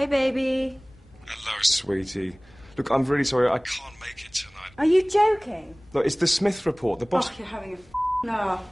Hey, baby. Hello, sweetie. Look, I'm really sorry. I can't make it tonight. Are you joking? Look, it's the Smith report. The boss. Oh, you're having a f- laugh.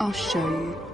I'll show you.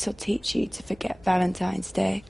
This will teach you to forget Valentine's Day.